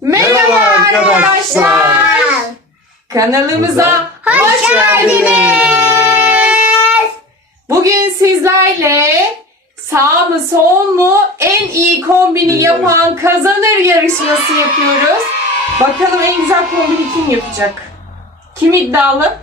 Merhaba arkadaşlar. Kanalımıza hoş, geldiniz. Bugün sizlerle sağ mı sol mu en iyi kombini yapan kazanır yarışması yapıyoruz. Bakalım en güzel kombini kim yapacak? Kim iddialı?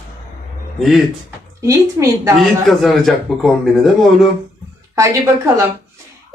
Yiğit. Yiğit mi iddialı? Yiğit kazanacak bu kombini değil mi oğlum? Hadi bakalım.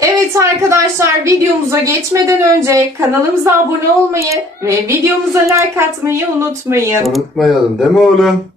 Evet arkadaşlar videomuza geçmeden önce kanalımıza abone olmayı ve videomuza like atmayı unutmayın. Unutmayalım değil mi oğlum?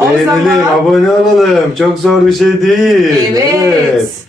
O Beğenelim, zaman- abone olalım. Çok zor bir şey değil. Evet.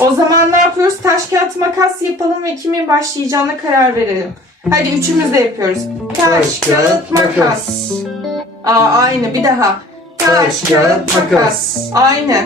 O zaman ne yapıyoruz? Taş kağıt makas yapalım ve kimin başlayacağına karar verelim. Hadi üçümüz de yapıyoruz. Taş, kağıt, makas. Aa aynı bir daha. Taş, kağıt, makas. Aynı.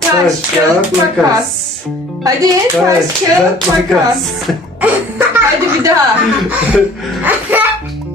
Taş, kağıt, makas. Hadi taş, kağıt, makas. Hadi bir daha.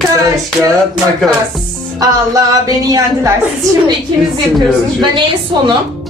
Taş, kağıt, makas. Allah beni yendiler. Siz şimdi ikiniz yapıyorsunuz. Ben en sonum.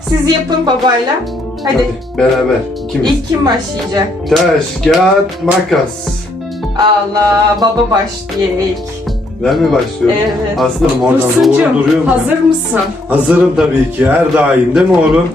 Siz yapın babayla. Hadi. Hadi beraber. İkimiz. İlk kim başlayacak? Taş, kağıt, makas. Allah baba başlıyor ilk. Ben mi başlıyorum? Evet. Aslanım oradan doğru duruyor mu? hazır mısın? Hazırım tabii ki. Her daim değil mi oğlum?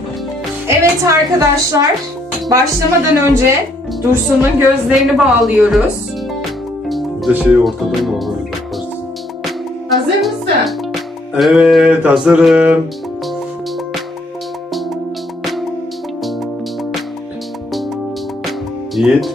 Evet arkadaşlar. Başlamadan önce Dursun'un gözlerini bağlıyoruz. Bir de şey ortada mı olur? Bakarsın. Hazır mısın? Evet hazırım. Yiğit.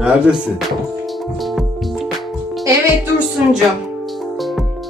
Neredesin? Evet Dursuncuğum.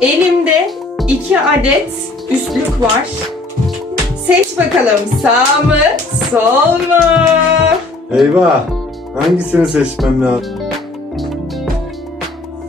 Elimde iki adet üstlük var. Seç bakalım sağ mı sol mu? Eyvah. Hangisini seçmem lazım?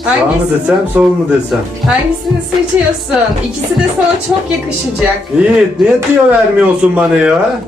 Sağ mı desem sol mu desem? hangisini seçiyorsun? İkisi de sana çok yakışacak. Yiğit niye tiyo vermiyorsun bana ya?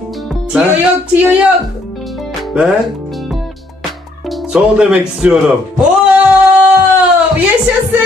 Tiyo Ben- yok, tiyo yok. Ben sol demek istiyorum. Oo, yaşasın.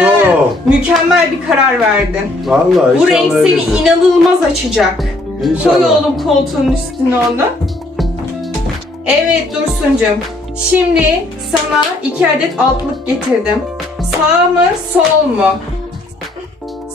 Sol. Mükemmel bir karar verdin. Vallahi Bu renk seni öyledir. inanılmaz açacak. Koy İnşallah. oğlum koltuğun üstüne onu. Evet Dursun'cum. Şimdi sana iki adet altlık getirdim. Sağ mı sol mu?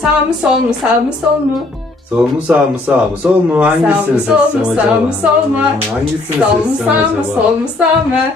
Sağ mı sol mu? Sağ mı sol mu? Sol mu sağ mı sağ mı sol mu hangisini Sağ mı, sol mu, acaba? sağ mı, sol mu? Hangisini Sol mu sağ mı? Sol mu sağ mı?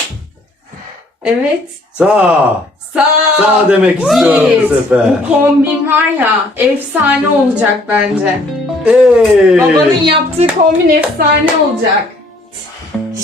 Evet. Sağ. Sağ. Sağ demek istiyorum bu sefer. Bu kombin var ya efsane olacak bence. Ey. Babanın yaptığı kombin efsane olacak.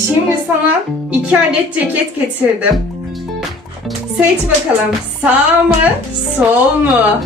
Şimdi sana iki adet ceket getirdim. Seç bakalım sağ mı sol mu?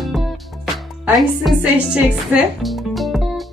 Hangisini seçeceksin?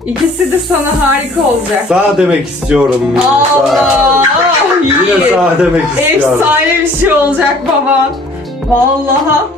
İkisi de sana harika olacak. Sağ demek istiyorum. Allah! Sağ. Yine sağ demek istiyorum. Efsane bir şey olacak baba. Vallahi.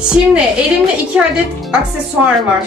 Şimdi elimde iki adet aksesuar var.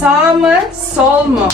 Sağ mı, sol mu?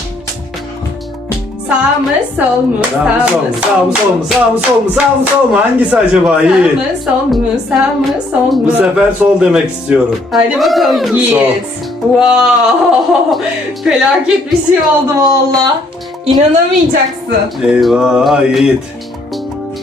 Sağ mı, sol mu? Sağ mı sol mu? Sağ mı sol mu? Sağ mı sol mu? Sağ mı sol mu? Hangisi acaba Sağ Yiğit? mı, sol mu? Sağ mı, sol mu? Bu sefer sol demek istiyorum. Hadi bakalım Yiğit. Wow! Felaket bir şey oldu valla. İnanamayacaksın. Eyvah Yiğit.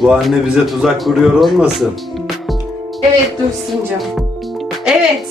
Bu anne bize tuzak kuruyor olmasın? Evet Dursun'cum. Evet.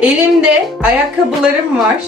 Elimde ayakkabılarım var.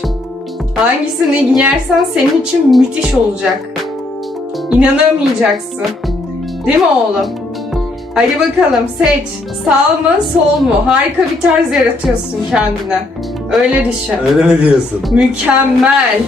Hangisini giyersen senin için müthiş olacak. İnanamayacaksın. Değil mi oğlum? Hadi bakalım seç. Sağ mı sol mu? Harika bir tarz yaratıyorsun kendine. Öyle düşün. Öyle mi diyorsun? Mükemmel.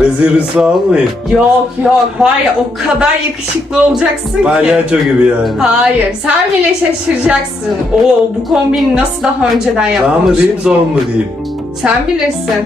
Rezil rüsva olmayayım. Yok yok var ya o kadar yakışıklı olacaksın ki. Palyaço gibi yani. Hayır, sen bile şaşıracaksın. Oo, bu kombini nasıl daha önceden Sağ mı yapmamışım? diyeyim sol mu diyeyim? Sen bilirsin.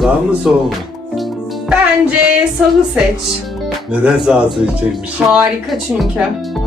Sağ mı sol mu? Bence salı seç. Neden sağ seçecekmişim? Harika çünkü.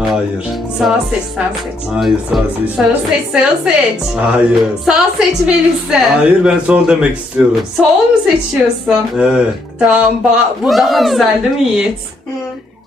Hayır. Sağ seç, sen seç. Hayır sağ seçmeyeceğim. Sağı seç, sağı seç. Hayır. Sağ seçmelisin. Hayır ben sol demek istiyorum. Sol mu seçiyorsun? Evet. Tamam, ba- bu daha güzel değil mi Yiğit?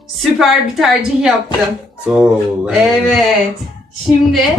Süper bir tercih yaptın. Sol. Evet. Şimdi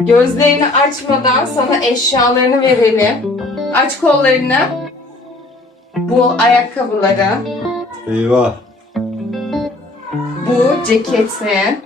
gözlerini açmadan sana eşyalarını verelim. Aç kollarını. Bu ayakkabıları. Eyvah. Bu ceketi,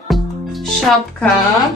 şapka,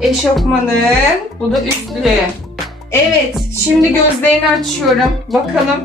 eşofmanın, bu da üstlüğü. Evet, şimdi gözlerini açıyorum. Bakalım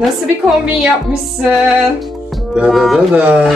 nasıl bir kombin yapmışsın. Da da da da.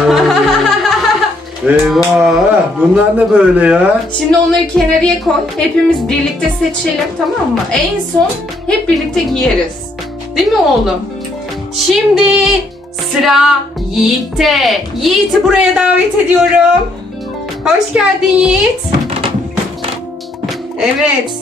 Eyvah! Bunlar ne böyle ya? Şimdi onları kenarıya koy. Hepimiz birlikte seçelim tamam mı? En son hep birlikte giyeriz. Değil mi oğlum? Şimdi sıra Yiğit'te. Yiğit'i buraya davet ediyorum. Hoş geldin Yiğit. Evet.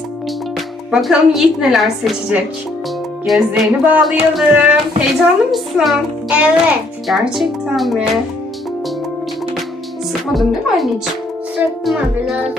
Bakalım Yiğit neler seçecek. Gözlerini bağlayalım. Heyecanlı mısın? Evet. Gerçekten mi? Sıkmadın değil mi anneciğim? Sıkma biraz.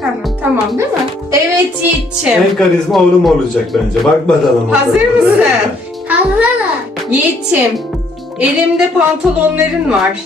Tamam, tamam değil mi? Evet Yiğit'ciğim. En karizma oğlum olacak bence. Bakmadan ama. Hazır mısın? Hazırım. Yiğit'ciğim, elimde pantolonların var.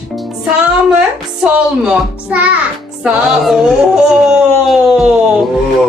Sağ mı, sol mu? Sağ. Sağ. Oo.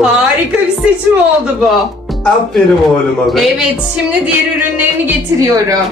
Harika bir seçim oldu bu. Aferin oğluma be. Evet, şimdi diğer ürünlerini getiriyorum.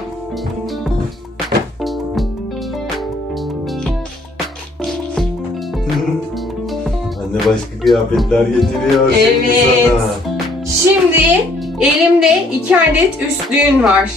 Anne başka kıyafetler getiriyor şimdi Evet. sana. Şimdi elimde iki adet üstlüğün var.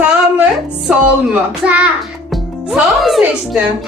Sağ mı, sol mu? Sağ. Sağ mı seçtin? Evet.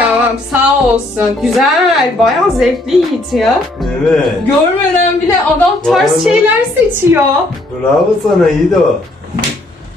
Tamam, sağ olsun. Güzel, bayağı zevkli Yiğit ya. Evet. Görmeden bile adam ters şeyler seçiyor. Bravo sana Yiğido.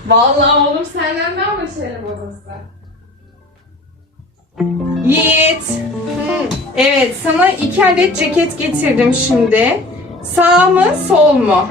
Vallahi oğlum senden daha başarılı babası. Yiğit. Evet sana iki adet ceket getirdim şimdi. Sağ mı sol mu?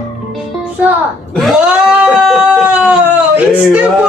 Sol. Wow! İşte bu.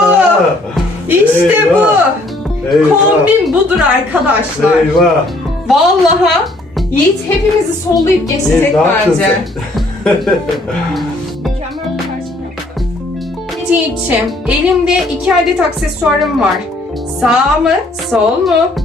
İşte Eyvah. bu. Eyvah. Kombin budur arkadaşlar. Eyvah. Vallahi Yiğit hepimizi sollayıp Yiğit geçecek ne yaptın bence. Mükemmel bir yaptı. Yiğit'ciğim, elimde iki adet aksesuarım var. Sağ mı, sol mu?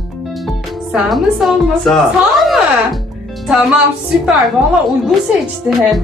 Sağ mı, sol mu? Sağ. Sağ mı? Tamam, süper. Valla uygun seçti hep.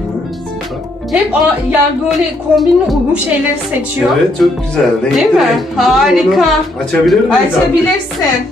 Hep a- yani böyle kombinle uygun şeyleri seçiyor. Evet çok güzel. Renkli Değil mi? renkli. Harika. Açabilir miyiz? artık? Açabilirsin.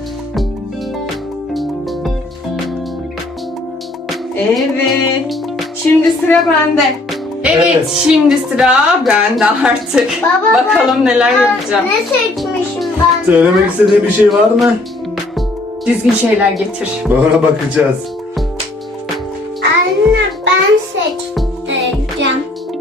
Evet. Şimdi sıra bende. Evet, Evet. şimdi sıra bende artık. Baba Bakalım ben- neler yapacağım. Ne seçmişim ben? Söylemek istediğin bir şey var mı? Düzgün şeyler getir. Ona bakacağız.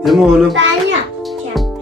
Değil mi oğlum? Ben yapacağım.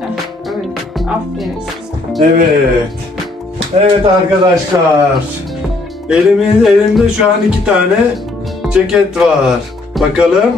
Heh, öyle. Aferin size. Evet. Evet arkadaşlar. Elimin, elimde şu an iki tane ceket var. Bakalım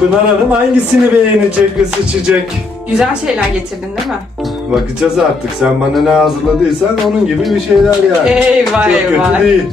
Pınar Hanım hangisini beğenecek ve seçecek? Güzel şeyler getirdin değil mi? Bakacağız artık. Sen bana ne hazırladıysan onun gibi bir şeyler yani. Eyvah Çok eyvah. kötü değil.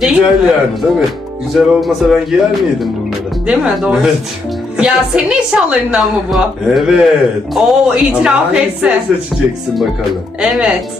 Değil Güzel mi? yani tabii. Güzel olmasa ben giyer miydim bunları? Değil mi? Doğru. Evet. Ya senin eşyalarından mı bu? Evet. Oo Ama itiraf hangisini etse. seçeceksin bakalım. Evet.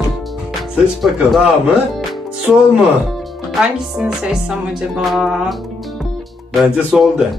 Seç bakalım. Sağ mı? Sol mu? Hangisini seçsem acaba? Bence sol de.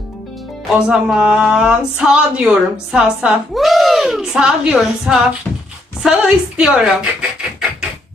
O zaman sağ diyorum. Sağ sağ. sağ diyorum sağ. Sağ istiyorum.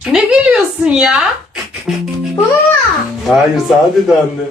Ne gülüyorsun ya? Hayır sağ dedi anne.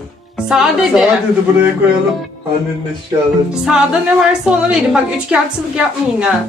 Sağ dedi. Sağ dedi buraya koyalım. Annenin eşyalarını. Sağda ne varsa onu verin. Bak üçkağıtçılık yapmayın ha.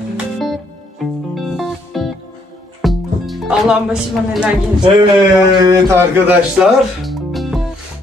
Allah'ım başıma neler gelecek. Evet arkadaşlar.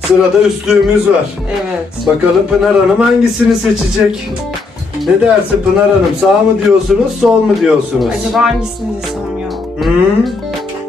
Sırada üstlüğümüz var. Evet. Bakalım Pınar Hanım hangisini seçecek? Ne dersin Pınar Hanım? Sağ mı diyorsunuz, sol mu diyorsunuz? Acaba hangisini desem ya? Hmm?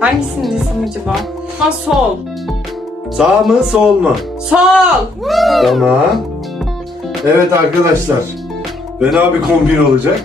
Hangisini desem acaba? Ha sol. Sağ mı, sol mu? Sol. Tamam. Evet arkadaşlar. Fena bir kombin olacak.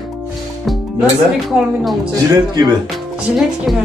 Nasıl Neden? bir kombin olacak? Jilet gibi. Jilet gibi?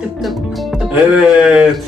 Tıp tıp tıp. Evet.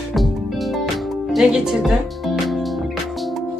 Ne getirdi?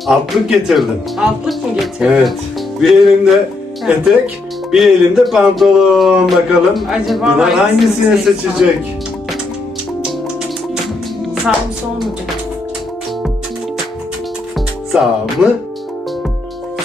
Altlık getirdim. Altlık mı getirdi? Evet. Bir elimde etek, bir elimde pantolon. Bakalım. Acaba hangisini seçsem? seçecek? Sağ mı sol mu? Sağ mı?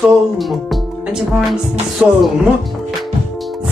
Sol mu? Acaba hangisini Sol mu?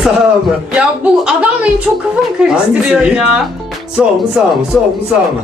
sağ mı? Ya bu adam benim çok kafamı karıştırıyor Hangisi? ya. Sol mu sağ mı? Sol mu sağ mı?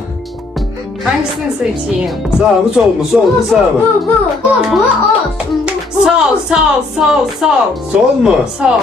Hangisini seçeyim? Sağ mı sol mu? Sol mu sağ mı? Bu bu. Bu bu olsun. Bu, bu. Sol, sol, sol, sol. Sol mu? Sol.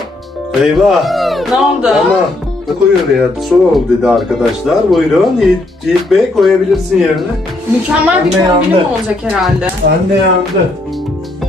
Eyvah. Ne oldu? Tamam. Koy oraya. Sol dedi arkadaşlar. Buyurun. Yiğit, Yiğit Bey koyabilirsin yerine. Mükemmel bir Anne kombinim yandı. olacak herhalde. Anne yandı.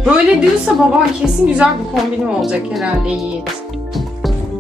Böyle diyorsa baban kesin güzel bir kombinim olacak herhalde Yiğit.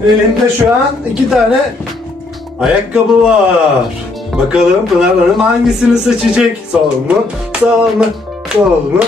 Elinde şu an iki tane ayakkabı var. Bakalım Pınar Hanım hangisini seçecek? Sol mu? Sağ mı? Sol mu?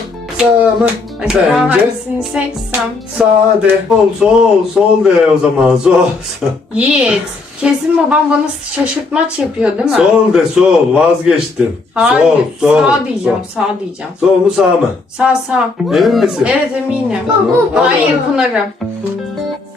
Mı? Acaba Bence hangisini seçsem? sağ de. Sol, sol, sol de o zaman. Sol, sol. Yiğit, kesin babam bana şaşırtmaç yapıyor değil mi? Sol de sol. Vazgeçtim. Hayır, Sol, sol. sağ diyeceğim, Sol. sağ diyeceğim. Sol mu sağ mı? Sağ sağ. Emin misin? Evet eminim. Hayır Pınar'ım.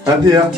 Hadi ya.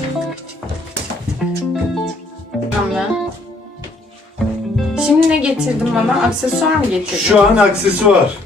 Tamam. Şimdi ne getirdin bana? Aksesuar mı getirdin? Şu an aksesuar.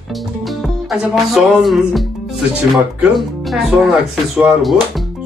Acaba hangisi? Son seçim hakkın. Hı. Son aksesuar bu.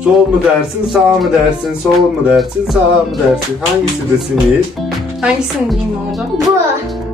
Sol mu dersin, sağ mı dersin, sol mu dersin, sağ mı dersin? Hangisi desin Yiğit? Hangisini diyeyim oğlum? Bu.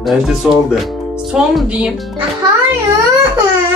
Bence sol de. Sol mu diyeyim? Hayır.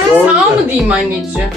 Sol Sağ de. mı diyeyim anneciğim?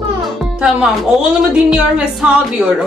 Hı. Tamam. Oğlumu dinliyorum ve sağ diyorum.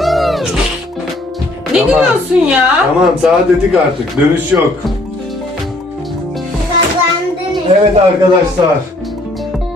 Ne Tamam. gülüyorsun ya? Tamam sağ dedik artık. Dönüş yok. Kazandınız. Evet arkadaşlar.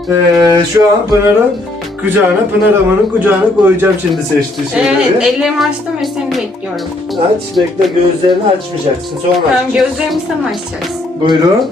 Ee, şu an Pınar'ın kucağına, Pınar Aman'ın kucağına koyacağım şimdi seçtiği şeyleri. Evet, ellerimi açtım ve seni bekliyorum. Aç bekle gözlerini açmayacaksın. Sonra Tamam, aç. gözlerimi sen açacaksın. Buyurun.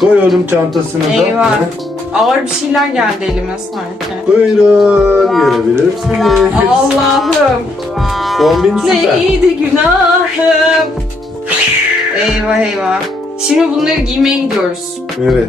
Koy oğlum çantasını da. Eyvah. Ağır bir şeyler geldi elime sanki. Buyurun görebilirsiniz. Allah'ım. Kombin süper. Neydi günahım? Eyvah eyvah. Şimdi bunları giymeye gidiyoruz. Evet.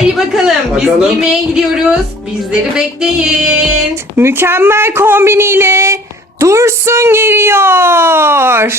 Hadi bakalım. Biz Bakalım. giymeye gidiyoruz. Bizleri bekleyin. Mükemmel kombiniyle Dursun geliyor.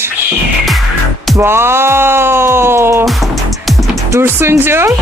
Wow. Dursuncuğum.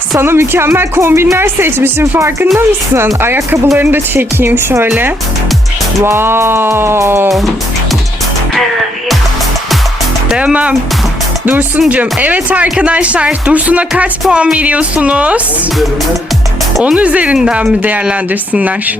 Sana mükemmel kombinler seçmişim farkında mısın? Ayakkabılarını da çekeyim şöyle. Wow. Tamam. Dursuncuğum. Evet arkadaşlar. Dursun'a kaç puan veriyorsunuz? Üzerinden 10 üzerinden mi değerlendirsinler?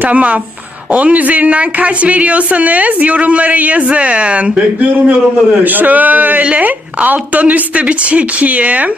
Tamam. 10 üzerinden kaç veriyorsanız yorumlara yazın. Bekliyorum yorumları. Şöyle alttan üste bir çekeyim.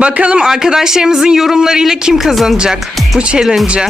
Bakalım arkadaşlarımızın yorumlarıyla kim kazanacak bu challenge'ı?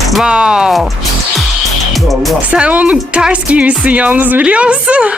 Wow. Allah. Sen onu ters giymişsin yalnız biliyor musun?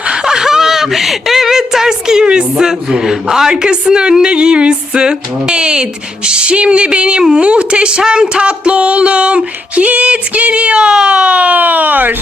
evet ters giymişsin. Arkasını önüne giymişsin. Evet. Şimdi benim muhteşem tatlı oğlum Yiğit geliyor.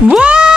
Wow!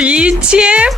Yiğit'ciğim.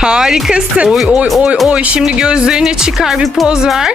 Harikasın. Oy oy oy oy. Şimdi gözlerini çıkar bir poz ver.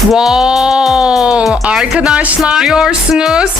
Wow! Arkadaşlar görüyorsunuz.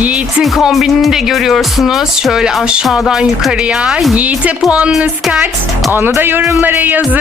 Yiğit'in kombinini de görüyorsunuz. Şöyle aşağıdan yukarıya. Yiğit'e puanınız kaç? Onu da yorumlara yazın.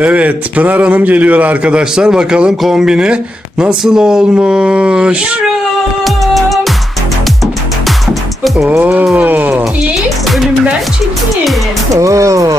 Evet Pınar Hanım geliyor arkadaşlar. Bakalım kombini nasıl olmuş? Yorum. Oo. Ölümden çekin. Oo.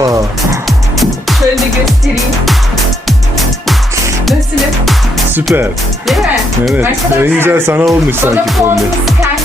Süper. Değil mi? Evet. Arkadaşlar, En güzel sana olmuş sanki kaç?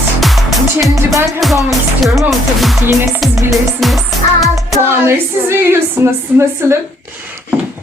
Bu challenge'ı ben kazanmak istiyorum ama tabii ki yine siz bilirsiniz. Altı. Puanları siz veriyorsunuz. Nasılım?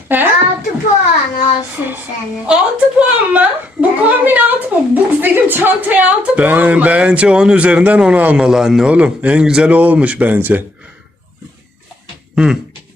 He? Altı puan olsun senin. 6 puan mı? Bu kombin 6 puan. Bu benim çantaya 6 puan Ben mı? bence 10 üzerinden 10 almalı anne oğlum. En güzeli o olmuş bence.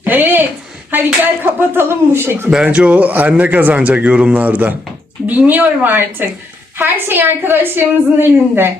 Evet. Hadi gel kapatalım bu şekilde. Bence o anne kazanacak yorumlarda. Bilmiyorum artık. Her şey arkadaşlarımızın elinde.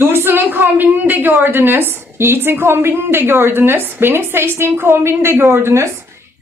Dursun'un kombinini de gördünüz. Yiğit'in kombinini de gördünüz. Benim seçtiğim kombini de gördünüz.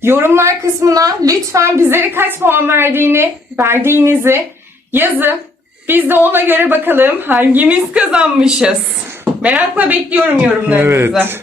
Yorumlar kısmına lütfen bizlere kaç puan verdiğini, verdiğinizi yazın. Biz de ona göre bakalım hangimiz kazanmışız. Merakla bekliyorum yorumlarınızı. Evet.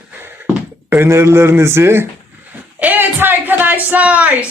Önerilerinizi Evet arkadaşlar.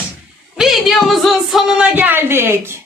Videomuzun sonuna geldik.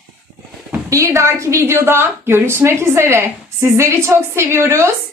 Bir dahaki videoda görüşmek üzere. Sizleri çok seviyoruz.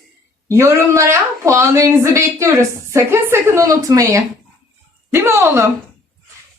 Yorumlara puanlarınızı bekliyoruz. Sakın sakın unutmayın. Değil mi oğlum?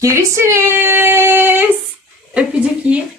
Görüşürüz. Öpücük yiyin.